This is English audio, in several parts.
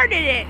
started it.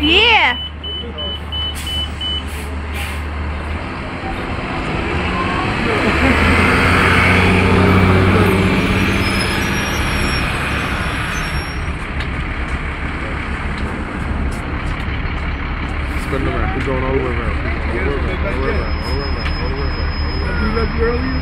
Yeah. Spin around. Keep going all the way around. All the way around. All the way around. All the way around. All the way around. You left you earlier?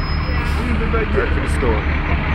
When you left you Back to the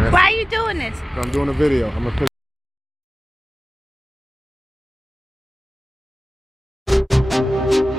store. Why are you doing this? I'm doing a video. I'm gonna.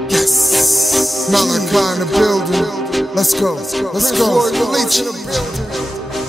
Yes. Malachi in the building. Let's go. Let's go. Roy Leach in the building.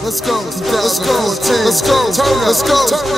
Let's go. Let's go. Let's go. Let's go.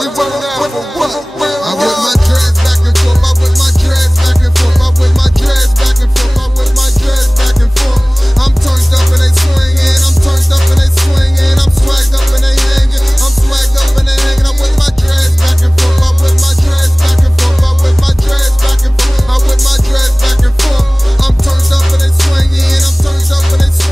We run out for what? I whip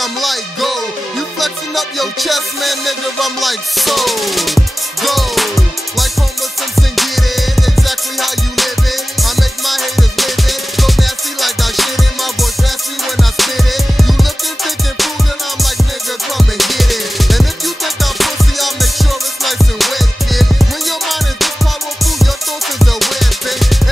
I'm like go. You flexing up your chest, man, nigga. I'm like so. Go,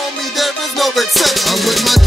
day, homie, there is no exception. I whip my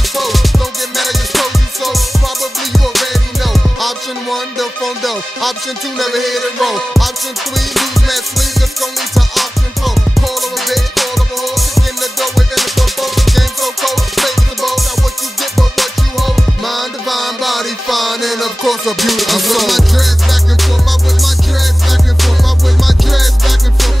Option two, never hit it roll. Option three, lose man sleep, just gon' lead to option four. Call her a bitch, call her a hoe, kick in the door, wave in the both the game so cold. Fake the bow, not what you get, but what you hold. Mind, divine, body, fine, and of course a beautiful soul. I whip my dreads back and forth, I whip my dreads back and forth, I whip my dreads back and forth,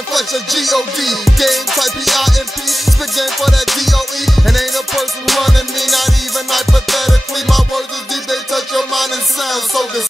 Garden Fletcher, G-O-D, game type P-I-M-P, spit game for that D-O-E, and ain't a person running me, not even hypothetically. My words is deep, they touch your mind and sound so good.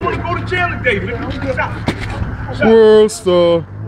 go to jail today, man. Stop. World Star.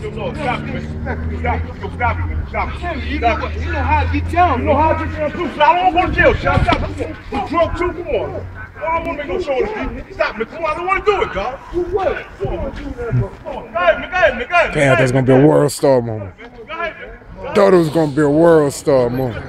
Yo, yo, no, stop, man. Stop. Yo, stop it, man. Stop. it. You know, Stop. you know how to get down. You know how to get down too, so I don't want to go to jail. Stop, stop. You drunk too? Come on. Oh, I don't want to make no show on the. Stop, man. Come on. I don't want to do it, dog. You what? Come on. Go ahead, man. Go ahead, man. Go ahead. Damn, that's gonna be a world star moment. Go ahead, man. Thought it was gonna be a world star moment.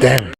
Damn it.